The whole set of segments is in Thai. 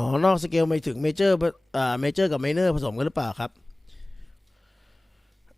อ๋อ นอกสเกลไม่ถึงเมเจอร์อ่าเมเจอร์กับไมเนอร์ผสมกันหรือเปล่าครับ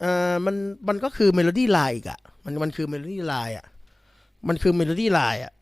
อ่ามันมันก็คือเมโลดี้ไลน์อีกอะมันมันคือเมโลดี้ไลน์อะมันคือเมโลดี้ไลน์อะ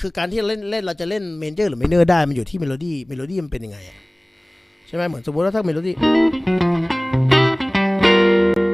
คือการที่เราเล่นเล่นเราจะเล่นเมเจอร์หรือไมเนอร์ได้มันอยู่ที่เมโลดี้เมโลดี้มันเป็นยังไงอะใช่ไหมเหมือนสมมติว่าถ้าเมโลดี้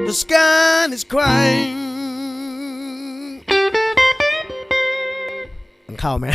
The sky is crying มันเข้าไหม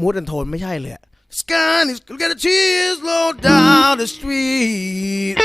มูดแอนโทนไม่ใช่เลยอะ Sky is look at the tears roll down the street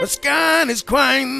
The sky is crying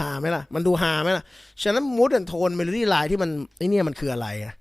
หาไหมล่ะ มันดูหาไหมล่ะ ฉะนั้นมูดแอนโทนเมโลดี้ไลน์ที่มันไอเนี่ยมันคืออะไรอะ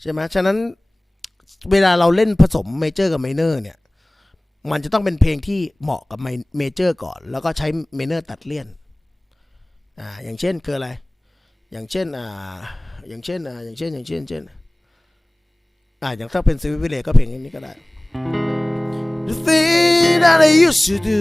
ใช่ไหมฉะนั้นเวลาเราเล่นผสมเมเจอร์กับไมเนอร์เนี่ย มันจะต้องเป็นเพลงที่เหมาะกับเมเจอร์ก่อน แล้วก็ใช้ไมเนอร์ตัดเลี่ยน อ่า อย่างเช่นคืออะไร อย่างเช่นอ่าอย่างเช่นอ่าอย่างเช่นอย่างเช่นเช่นอ่าอย่างถ้าเป็นซีวิเลก็เพลงนี้ก็ได้ The thing that I used to do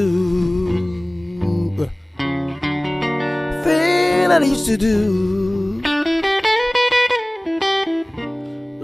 thing that I used to do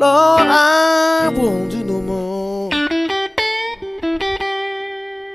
Lord I won't do no more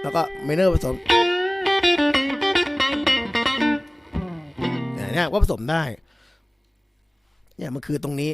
แล้วก็ไมเนอร์ผสมเนี่ยเนี่ยว่าผสมได้ เนี่ยมันคือตรงนี้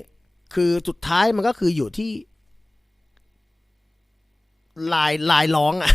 คือสุดท้ายมันก็คืออยู่ที่ ลายลายร้องอะ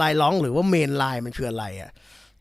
ลายร้องหรือว่าเมนลายมันคืออะไรอะ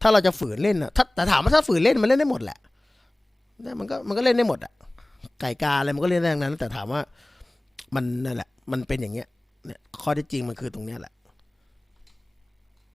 ถ้าเราจะฝืนเล่นอะถ้าแต่ถามว่าถ้าฝืนเล่นมันเล่นได้หมดแหละเนี่ยมันก็มันก็เล่นได้หมดอะไก่กาอะไรมันก็เล่นได้ทั้งนั้น แต่ถามว่า มันนั่นแหละ มันเป็นอย่างเงี้ย เนี่ย ข้อท็จจริงมันคือตรงเนี้ยแหละ